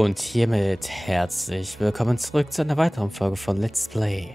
Und hiermit herzlich willkommen zurück zu einer weiteren Folge von Let's Play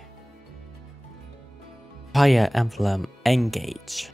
Fire Emblem Engage.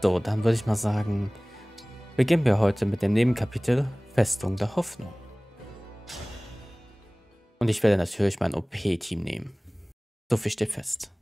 So, dann würde ich mal sagen, beginnen wir heute mit dem Nebenkapitel Festung der Hoffnung. Und ich werde natürlich mein OP-Team nehmen. So viel steht fest.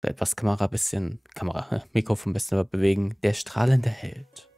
Etwas Kamera bisschen, Kamera, Mikrofon ein bisschen bewegen. Der strahlende Held.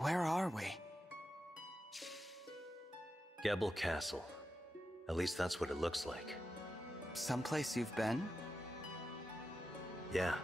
Where are we? Gebel Castle. At least that's what it looks like. Someplace you've been? Yeah.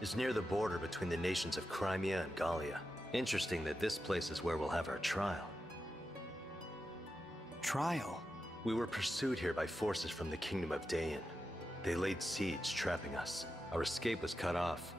It's near the border between the nations of Crimea and Gallia. Interesting that this place is where we'll have our trial. Trial? We were pursued here by forces from the Kingdom of Dayan. They laid siege, trapping us. Our escape was cut off.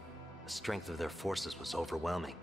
The strength of their forces was overwhelming.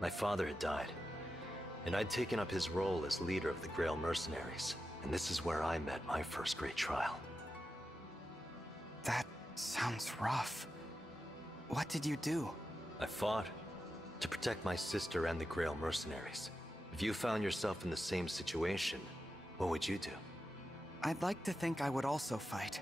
My father had died, and I'd taken up his role as leader of the Grail Mercenaries. And this is where I met my first great trial. That sounds rough. What did you do? I fought to protect my sister and the Grail Mercenaries. If you found yourself in the same situation, what would you do? I'd like to think I would also fight.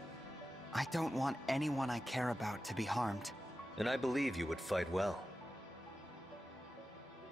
I don't want anyone I care about to be harmed. And I believe you would fight well.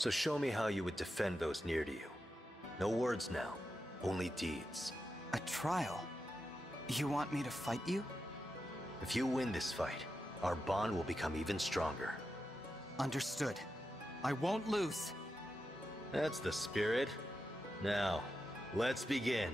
So show me how you would defend those near to you. No words now, only deeds. A trial? You want me to fight you? If you win this fight, our bond will become even stronger. Understood. I won't lose. That's the spirit. Now, let's begin.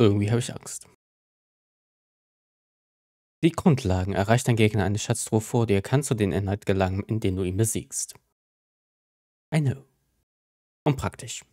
Irgendwie habe ich Angst. Die Grundlagen. Erreicht dein Gegner eine Schatztruhe vor dir, kannst du den Inhalt gelangen, indem du ihn besiegst. I know. Und praktisch.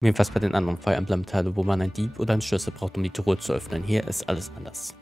Jedenfalls bei den anderen Fire Emblem Teile, wo man einen Dieb oder einen Schlüssel braucht, um die Truhe zu öffnen. Hier ist alles anders.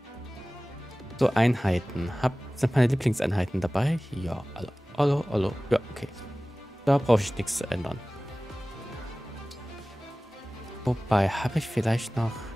So, Einheiten. Hab, sind meine Lieblingseinheiten dabei? Ja, alle. Hallo, hallo. Ja, okay. Da brauche ich nichts zu ändern. Wobei, habe ich vielleicht noch...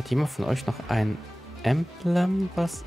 Hat jemand von euch noch ein Emblem, was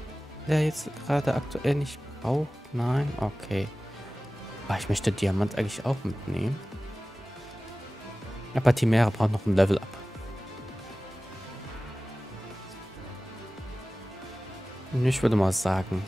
der jetzt gerade aktuell nicht braucht? Nein? Okay. Aber ich möchte Diamant eigentlich auch mitnehmen. Aber Timera braucht noch ein Level up. Ich würde mal sagen,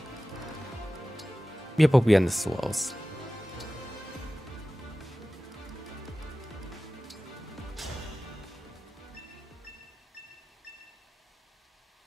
wir probieren es so aus.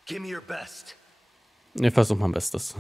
Give me your best. Ich versuche mein Bestes.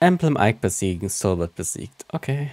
Emblem Ike besiegen, Soul wird besiegt. Okay.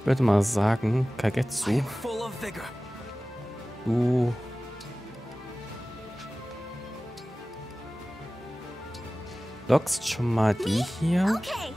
Ich würde mal sagen, Kagetsu, du... Lockst schon mal die hier. Okay.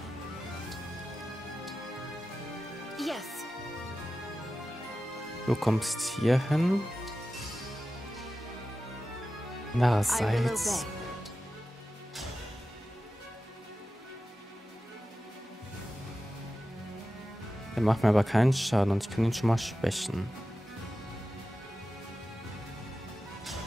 Du kommst hier hin. Andererseits... obey. Der macht mir aber keinen Schaden und ich kann ihn schon mal schwächen.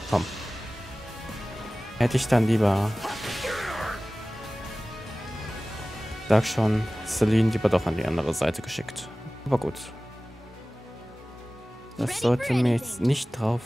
Komm. Hätte ich dann lieber... Sag schon, Celine lieber doch an die andere Seite geschickt. Aber gut. Das sollte mir jetzt nicht drauf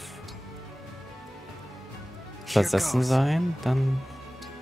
versessen sein. Dann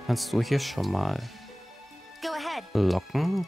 kannst du hier schon mal Go ahead. locken.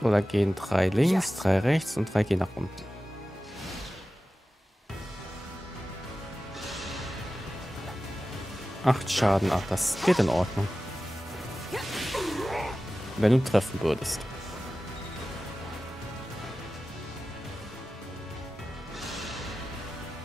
Oder gehen drei links, drei rechts und drei gehen nach unten. Acht Schaden, ach, das geht in Ordnung. Wenn du treffen würdest.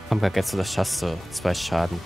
Komm, Gagetsu, das schaffst du. Zwei Schaden.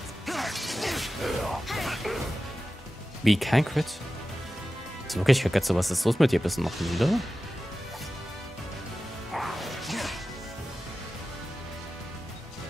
Wie, kein Crit? Ist wirklich Gagetsu, was ist los mit dir? Bist du noch müde?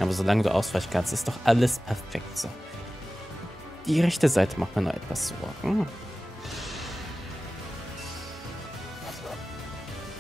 Aber solange du ausweichen kannst, ist doch alles perfekt so. Die rechte Seite macht mir noch etwas Sorgen.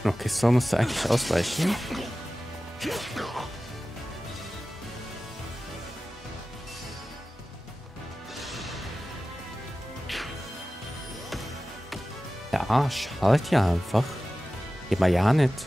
Okay, so musste eigentlich ausweichen. Der Arsch, halt ja einfach. Geh mal ja nicht.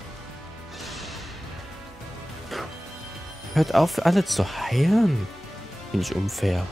Hört auf, alle zu heilen. Bin ich unfair.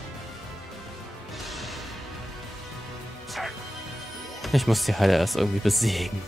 Ich muss die Halle erst irgendwie besiegen.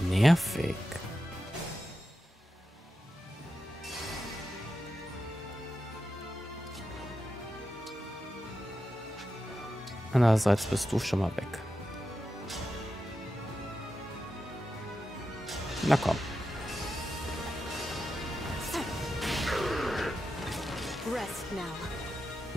Nervig. Andererseits bist du schon mal weg. Na komm.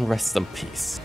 Rest in peace.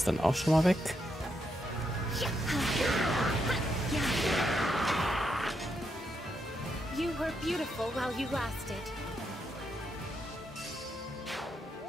Bist dann auch schon mal weg.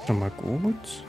Schon mal gut.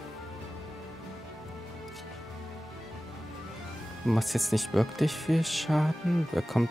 Du machst jetzt nicht wirklich viel Schaden. Wer kommt...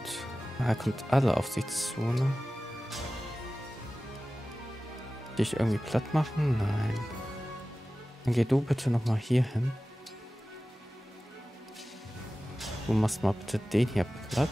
Er kommt alle auf sich zu, ne? Dich irgendwie platt machen? Nein. Dann geh du bitte nochmal hier hin. Du machst mal bitte den hier platt.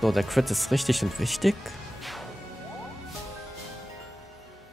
So, der Crit ist richtig und wichtig.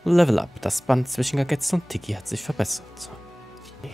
Level up. Das Band zwischen Gagetsu und Tiki hat sich verbessert. Okay.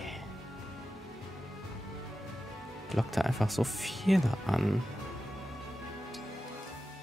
Blockt er einfach so viele an.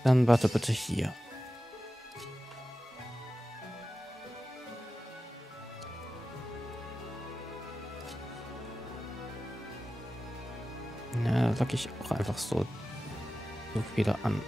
Dann warte bitte hier. Da lock ich auch einfach so, so wieder an.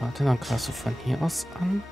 Warte, dann greifst du von hier aus an.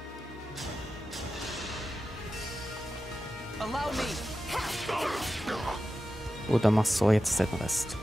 Oder machst du jetzt den Rest?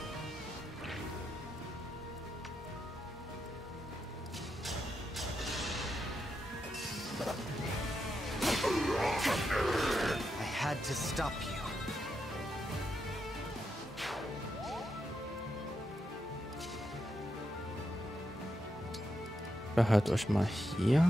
Behört euch mal hier.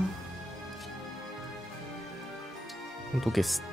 Und du gehst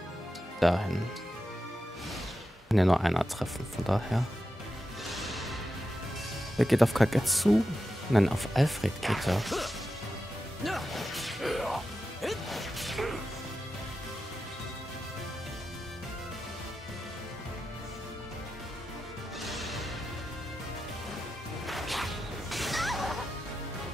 dahin. Kann ja nur einer treffen, von daher. Wer geht auf Kagetsu? Nein, auf Alfred geht er.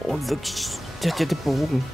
Oh, wirklich. Der hat ja den Bogen.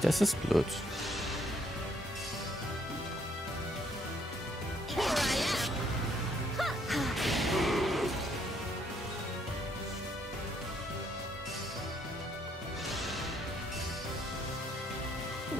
Das ist blöd.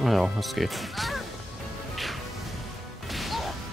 Naja, das geht.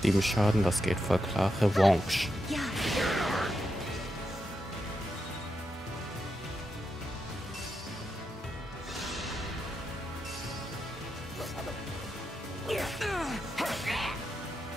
Sieben Schaden, das geht voll klar. Revanche.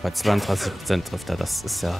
Bei 32% trifft er, das ist ja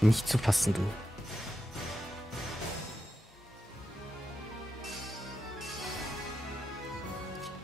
nicht zu fassen, du.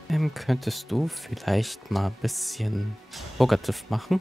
Ähm, könntest du vielleicht mal ein bisschen Bogativ machen?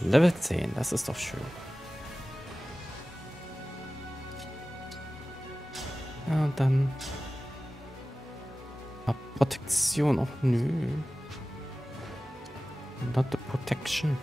Level 10, das ist doch schön. Ja, und dann... Ah, Protektion, oh nö. Not the protection.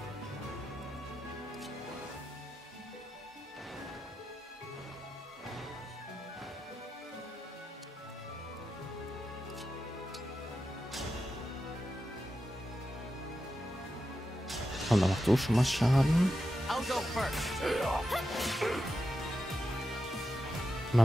Du schon mal Schaden.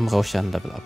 Brauche ich ja ein Level up.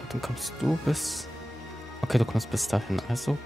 Und dann kommst du bis... Okay, du kommst bis dahin. Also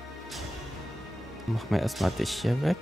machen wir erstmal dich hier weg.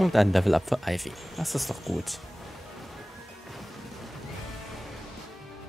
Und ein Level Up für Ivy. Das ist doch gut.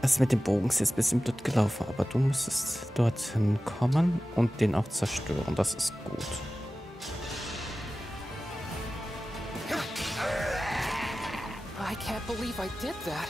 Das mit dem Bogen ist jetzt ein bisschen blöd gelaufen, aber du müsstest dorthin kommen und den auch zerstören. Das ist gut. I can't believe I did that.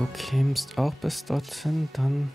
Du kämst auch bis dorthin, dann...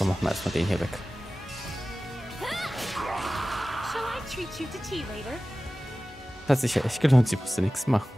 Dann machen wir erstmal den hier weg. Hat sich ja echt gelohnt, sie musste nichts machen.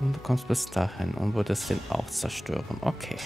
Und du kommst bis dahin und würdest den auch zerstören. Okay.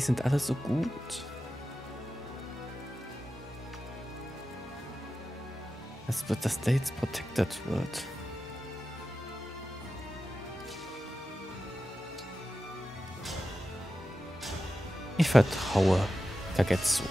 Die sind alle so gut. Es wird, dass der jetzt protected wird. Ich vertraue Kagetsu.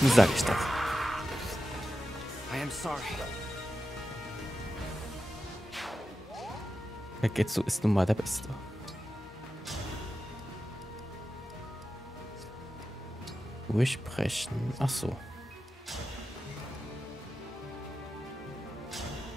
Wie sag ich das? I am sorry. Kagetsu ist nun mal der Beste. Durchbrechen. Ach so.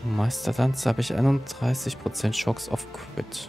Meistertanz habe ich 31% Shocks auf Quit.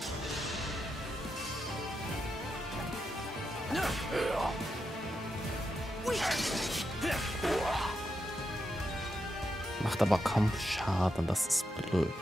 Macht aber kaum Schaden, das ist blöd.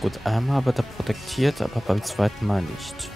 Gut, einmal wird er protektiert, aber beim zweiten Mal nicht.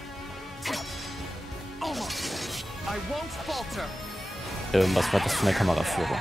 Ähm, was war das für eine Kameraführung?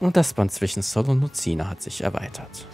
Und das Band zwischen Sol und Nuzina hat sich erweitert.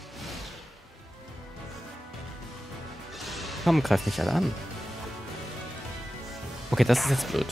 Komm, greif mich alle an. Okay, das ist jetzt blöd.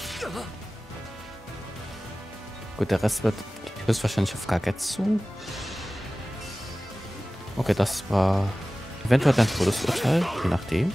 Gut, der Rest wird höchstwahrscheinlich auf Kagetsu. Okay, das war eventuell ein Todesurteil, je nachdem.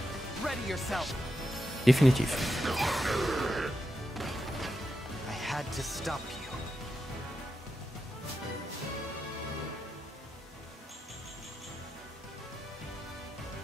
Definitiv.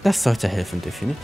Das sollte helfen, definitiv.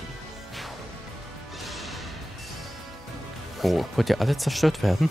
Oh, wollt ihr alle zerstört werden?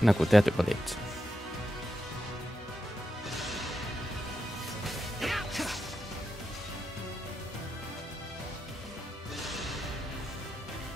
Na gut, der hat überlebt.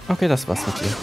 Okay, das war's mit dir.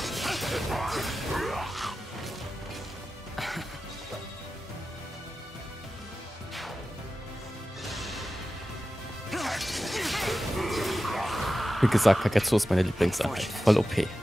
Wie gesagt, Kagetsu ist meine Lieblingsart. Voll OP.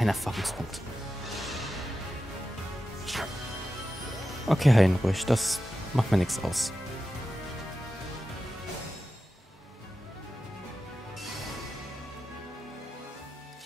Ein Erfahrungspunkt. Okay, ruhig. Das macht mir nichts aus.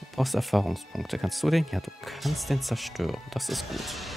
Du brauchst Erfahrungspunkte. Kannst du den? Ja, du kannst den zerstören. Das ist gut.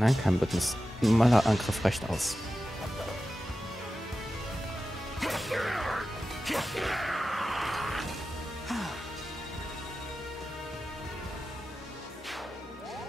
Nein, kein Bündnis. Normaler Angriff reicht aus.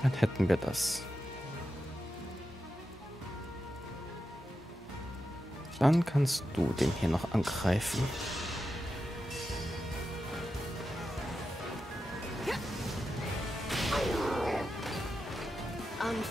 Dann hätten wir das. Dann kannst du den hier noch angreifen.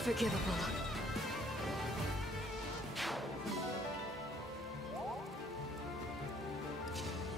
Unforgivable.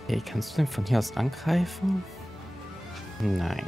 Okay, kannst du den von hier aus angreifen? Nein.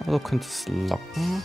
Aber du könntest locken.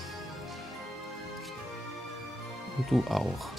Und du auch.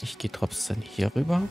Ich gehe trotzdem hier rüber.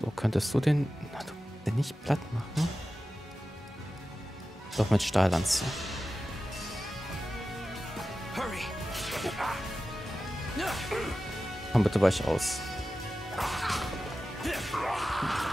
So könntest du den, na, du, den nicht platt machen. Doch mit Stahllanze. Komm bitte weich aus.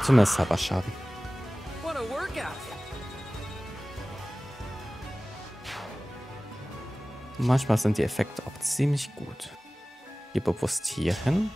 Zumindest halber Schaden. Manchmal sind die Effekte auch ziemlich gut. Geh bewusst hier hin,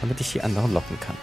damit ich die anderen locken kann.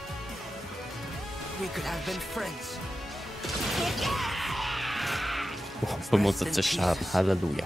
Oh, 75 Schaden, Halleluja.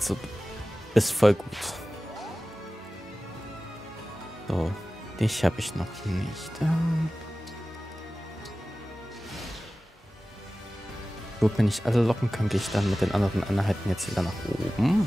So ist voll gut. So, dich habe ich noch nicht. Gut, wenn ich alle locken kann, gehe ich dann mit den anderen Einheiten jetzt wieder nach oben.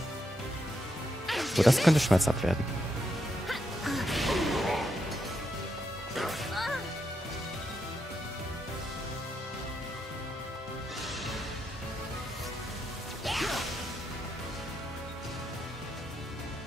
So, das könnte schmerzhaft werden.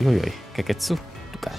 Uiui, Kagetsu, du Geiler.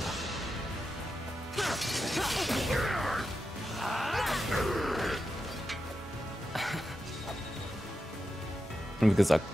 Und wie gesagt,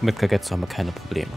mit Kagetsu haben wir keine Probleme.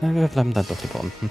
Ja, wir bleiben dann doch lieber unten.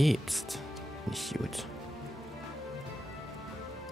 lebst. Nicht gut.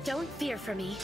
Don't fear for me.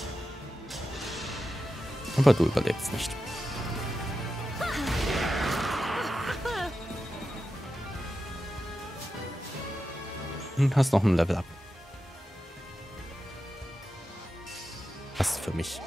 Aber du überlebst nicht. Hm, hast noch ein Level up. Was für mich.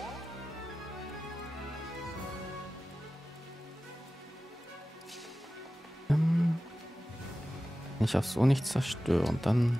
ich auch so nicht zerstören. Dann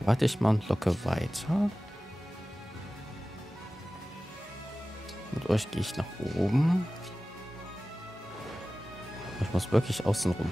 warte ich mal und locke weiter. Mit euch gehe ich nach oben. Ich muss wirklich außen rum.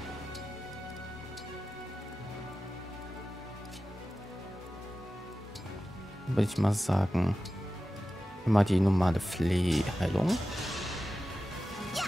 Würde ich mal sagen. Immer die normale Flehheilung. Ja,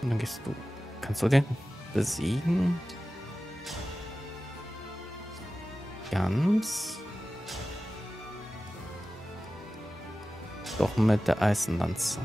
Und dann gehst du. Kannst du den besiegen? Ganz. Doch mit der Eisenlanze.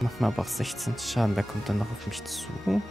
Macht mir aber auch 16 Schaden. Wer kommt dann noch auf mich zu?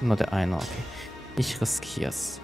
Nur der eine, okay. Ich riskiere es.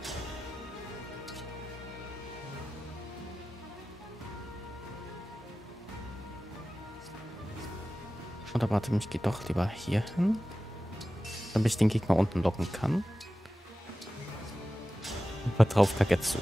Oder warte, mich geht doch lieber hier hin. Damit ich den Gegner unten locken kann. Vertrauf Kagetsu.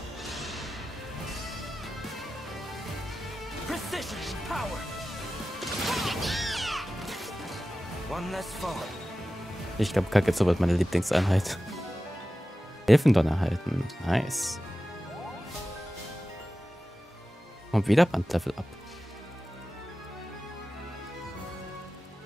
Ich glaube, Kagetsu wird meine Lieblingseinheit. Elfendon erhalten. Nice. Und wieder Bandlevel ab.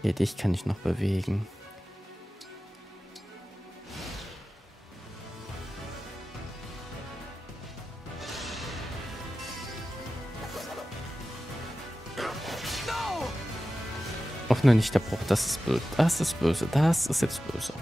Hier, dich kann ich noch bewegen. nur nicht der Bruch. Das ist böse. Das ist böse. Das ist jetzt böse.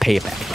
Payback.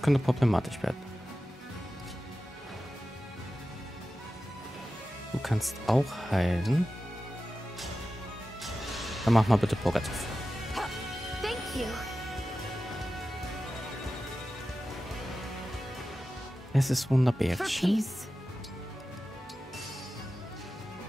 Das könnte problematisch werden. Du kannst auch heilen. Dann mach mal bitte you. Es ist Wunderbärchen.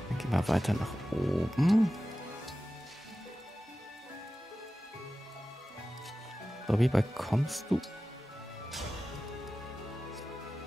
Dann gehen wir weiter nach oben. So, wie weit kommst du?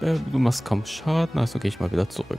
Äh, du machst kaum Schaden, also gehe ich mal wieder zurück.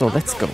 So, let's go.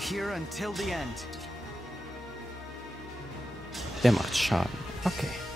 Here until the end. Der macht Schaden. Okay.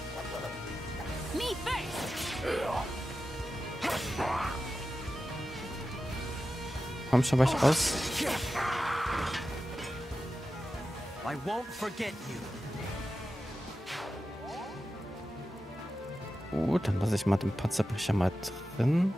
Komm schon, weich aus. I won't forget you. Gut, dann lasse ich mal den Panzerbrecher mal drin.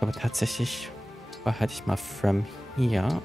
Aber tatsächlich behalte ich mal Frem hier.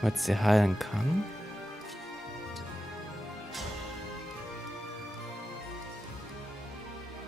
Damit sie heilen kann.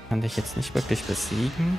Kann dich jetzt nicht wirklich besiegen.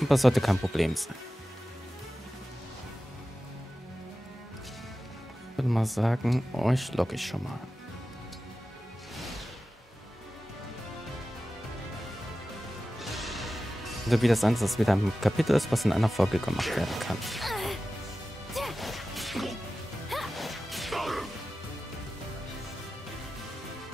Aber sollte kein Problem sein. Ich würde mal sagen, euch logge ich schon mal. So wie das andere das wieder ein Kapitel ist, was in einer Folge gemacht werden kann.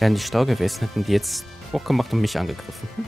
Wären die schlau gewesen, hätten die jetzt Druck gemacht und mich angegriffen. Hm?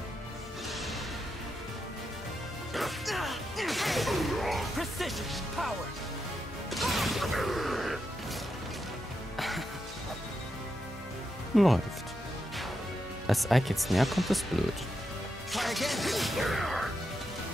Läuft. Als Ike jetzt näher kommt, ist blöd.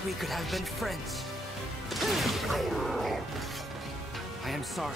We could have been friends. I am sorry.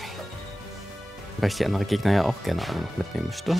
Weil ich die anderen Gegner ja auch gerne mitnehmen möchte.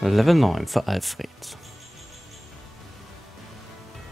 Level 9 für Alfred.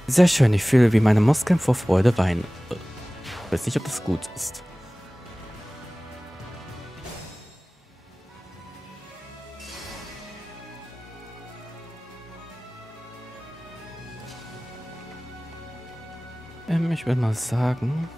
Sehr schön, ich fühle, wie meine Muskeln vor Freude weinen. Ich weiß nicht, ob das gut ist. Ich würde mal sagen,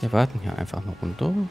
wir warten hier einfach eine Runde.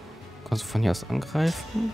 Kannst du von hier aus angreifen?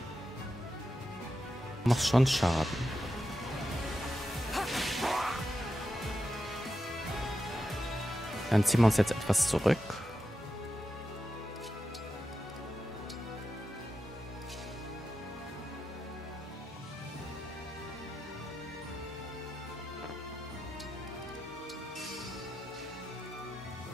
Machst schon Schaden. Dann ziehen wir uns jetzt etwas zurück.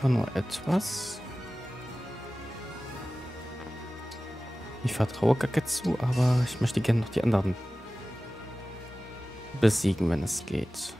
Aber nur etwas. Ich vertraue Gaketsu, aber ich möchte gerne noch die anderen besiegen, wenn es geht.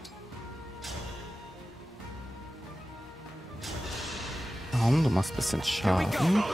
Komm, du machst ein bisschen Schaden.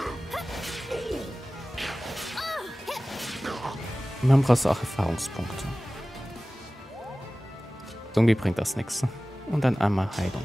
Und dann brauchst du auch Erfahrungspunkte. Irgendwie bringt das nichts. Und dann einmal Heilung.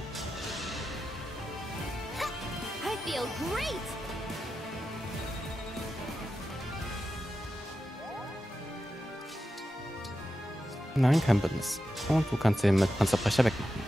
Nein, kein Bündnis. Und du kannst den mit Panzerbrecher wegmachen.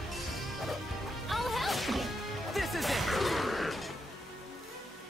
I'll help. This is it.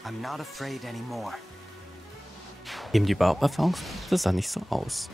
I'm not afraid anymore. Geben die überhaupt Erfahrungspunkte? Das sah nicht so aus.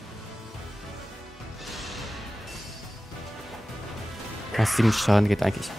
Was sieben Schaden geht eigentlich.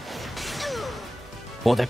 Boah, der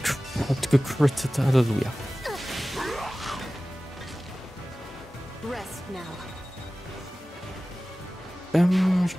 hat gecrittet. Halleluja.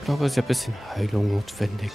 Ich glaube, es ist ja ein bisschen Heilung notwendig.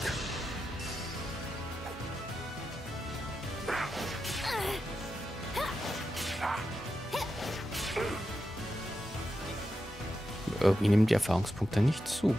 Irgendwie nehmen die Erfahrungspunkte nicht zu.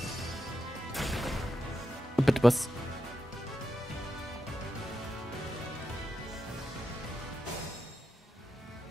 Bitte was?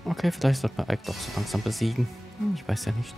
Okay, vielleicht sollte man Ike doch so langsam besiegen. Hm, Ich weiß ja nicht.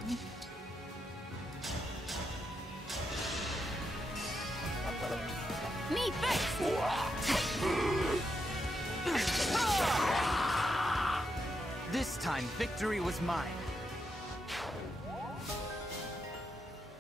Mine.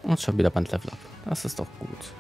Und schon wieder Bandlevel up. Das ist doch gut.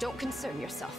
Don't concern yourself.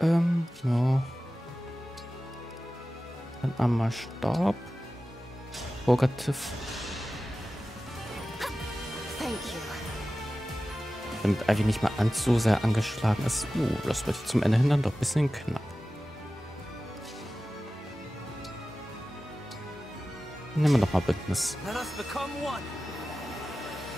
Ähm, ja. Dann einmal Stab. You. Damit Ivy nicht mal allzu sehr angeschlagen ist. Uh, das wird zum Ende hin dann doch ein bisschen knapp. Nehmen wir noch mal Bündnis. One. –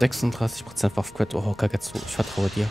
36% Waffenquet. Oh, Kagetsu, ich vertraue dir.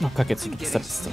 Oh, Kagetsu, du bist der Beste.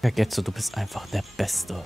Kagetsu, du bist einfach der Beste.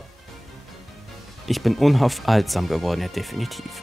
Ich bin unaufhaltsam geworden, ja, definitiv.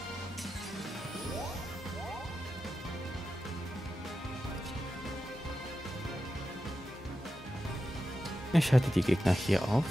Ich halte die Gegner hier auf.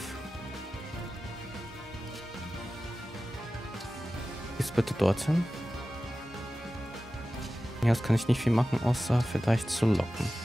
Gehst bitte dorthin. Ja, das kann ich nicht viel machen, außer vielleicht zu locken.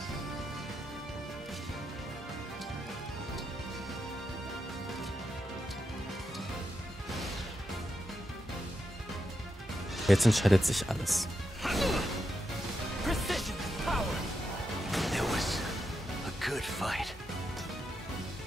Jetzt entscheidet sich alles.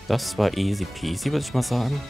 Das war easy peasy, würde ich mal sagen.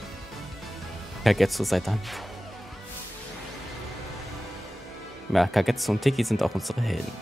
Kagetsu sei Dank. Ja, Kagetsu und Tiki sind auch unsere Helden.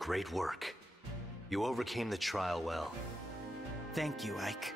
Great work. You overcame the trial well. Thank you, Ike.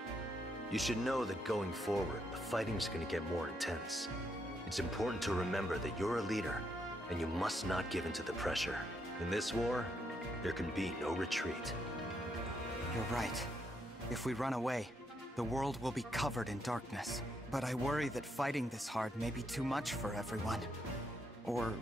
You should know that going forward, the fighting's gonna get more intense. It's important to remember that you're a leader, and you must not give in to the pressure. In this war, there can be no retreat. You're right. If we run away, the world will be covered in darkness. But I worry that fighting this hard may be too much for everyone. Or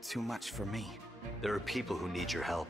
too much for me. There are people who need your help.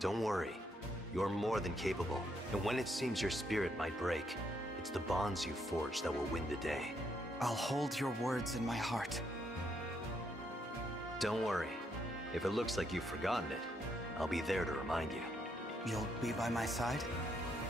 Don't worry. You're more than capable. And when it seems your spirit might break, it's the bonds you forge that will win the day. I'll hold your words in my heart. Don't worry. If it looks like you've forgotten it, I'll be there to remind you. You'll be by my side?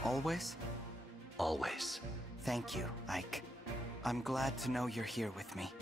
Always? Always. Thank you, Ike. I'm glad to know you're here with me.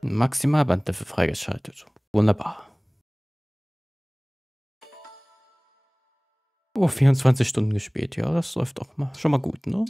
Maximalband dafür freigeschaltet. Wunderbar. Oh, 24 Stunden gespielt. Ja, das läuft doch mal, schon mal gut, ne?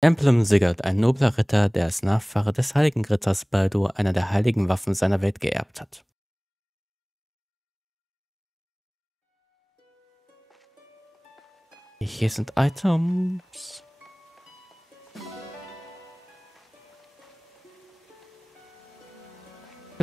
Emblem Sigurd, ein nobler Ritter, der als Nachfahre des heiligen Ritters Baldur einer der heiligen Waffen seiner Welt geerbt hat. Hier sind Items.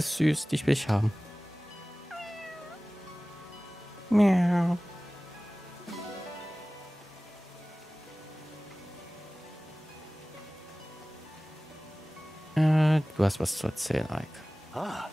Ist süß, dich will ich haben. Miau. Äh, du hast was zu erzählen, Ike. Ah,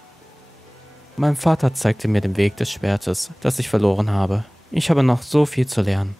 Mein Vater zeigte mir den Weg des Schwertes, das ich verloren habe. Ich habe noch so viel zu lernen.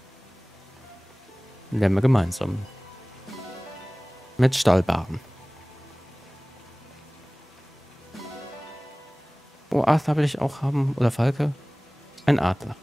Lernen wir gemeinsam. Mit Stallbaren. Oh, Adler will ich auch haben. Oder Falke. Ein Adler.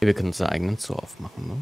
Wir können unseren eigenen Zoo aufmachen, ne?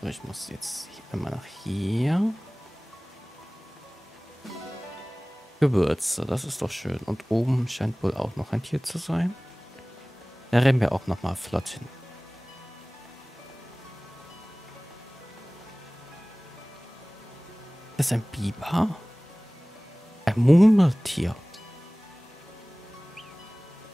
So, ich muss jetzt immer nach hier. Gewürze, das ist doch schön. Und oben scheint wohl auch noch ein Tier zu sein. Da rennen wir auch noch mal flott hin. Das ein Biber? Ein Murmeltier.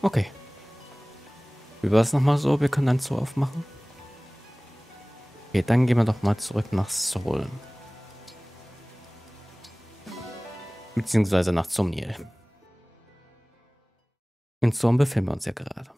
Okay. Wie war es nochmal so? Wir können dann so aufmachen. Okay, dann gehen wir doch mal zurück nach Seoul. Beziehungsweise nach Zumniel. In Zorn befinden wir uns ja gerade.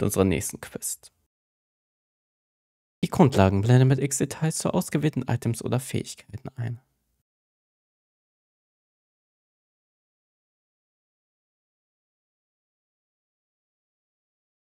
Mit unserer nächsten Quest. Die Grundlagen blende mit X-Details zu ausgewählten Items oder Fähigkeiten ein.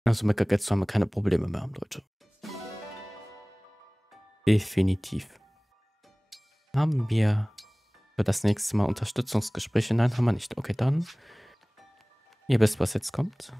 Also mit Gagetsu haben wir keine Probleme mehr haben, Leute. Definitiv. Haben wir für das nächste Mal Unterstützungsgespräche? Nein, haben wir nicht. Okay, dann. Ihr wisst, was jetzt kommt.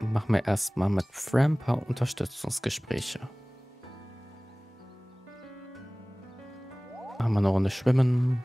Machen wir erstmal mit Frampa Unterstützungsgespräche. Machen wir eine Runde schwimmen.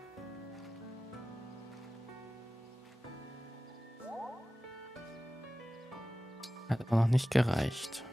Hat aber noch nicht gereicht.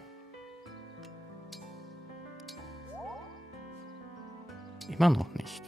Immer noch nicht.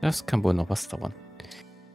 Das kann wohl noch was dauern.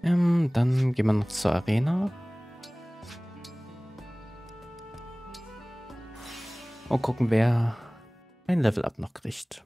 Ähm, dann gehen wir noch zur Arena. Und gucken, wer ein Level-Up noch kriegt.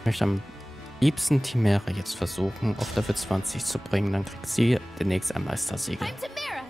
Ich möchte am liebsten Timera jetzt versuchen, auf Level 20 zu bringen. Dann kriegt sie demnächst ein Meistersiegel. I'm Tamara,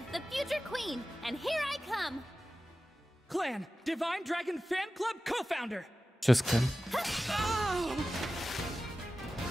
Clan, Divine Dragon Fan Club co-founder. Tschüss.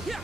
Yeah.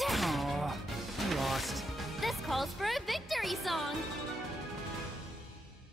Oh, I lost. This calls for a victory song.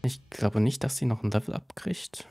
Ich glaube nicht, dass sie noch ein Level-Up kriegt.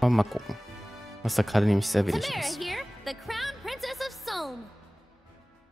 Aber mal gucken. Was da gerade nämlich sehr wenig ist.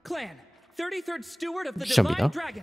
Clan, 33rd steward of the Schon Divine wieder? Dragon.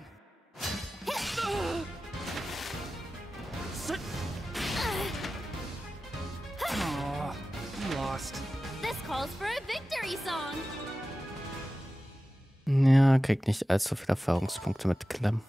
Oh, I lost. This calls for a victory song. Ja, kriegt nicht allzu viele Erfahrungspunkte mit Clem.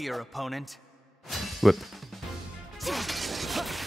Your opponent. Whip.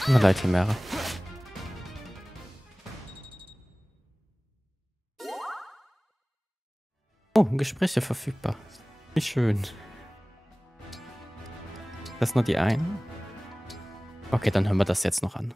Tut mir leid, Chimera. Oh, Gespräche verfügbar. Wie schön. Das ist nur die eine? Okay, dann hören wir das jetzt noch an.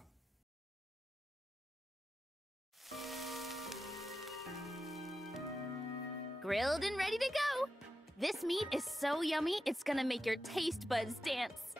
So yummy, it's gonna make your taste buds dance.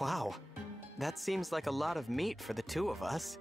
Wow. That seems like a lot of meat for the two of us.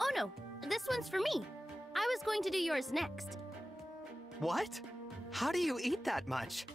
Oh no, this one's for me. I was going to do yours next. What? How do you eat that much?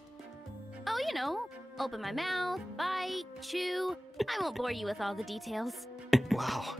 Oh, you know, open my mouth, bite, chew. I won't bore you with all the details. Wow.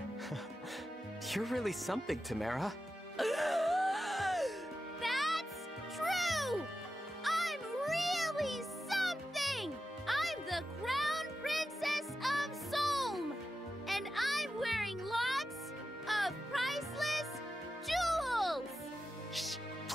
You're really something, Tamara.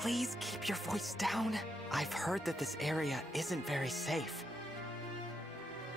Please keep your voice down. I've heard that this area isn't very safe.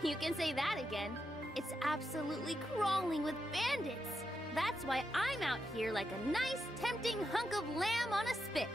You can say that again. It's absolutely crawling with bandits. That's why I'm out here like a nice, tempting hunk of lamb on a spit.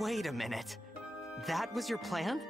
Wait a minute. That was your plan?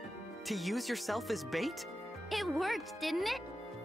To use yourself as bait? It worked, didn't it?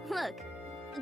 Look,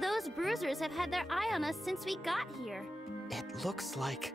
those bruisers have had their eye on us since we got here. It looks like.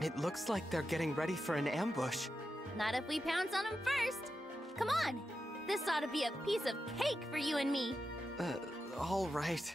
It looks like they're getting ready for an ambush. Not if we pounce on them first. Come on, this ought to be a piece of cake for you and me. Uh, all right.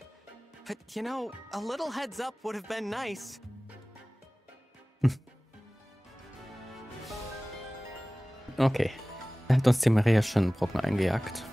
But you know, a little heads up would have been nice. Okay. Er hat uns die Maria Schönbrocken eingejagt.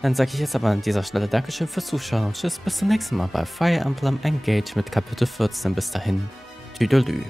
Dann sage ich jetzt aber an dieser Stelle Dankeschön fürs Zuschauen und tschüss, bis zum nächsten Mal bei Fire Emblem Engage mit Kapitel 14. Bis dahin, Tüdelü.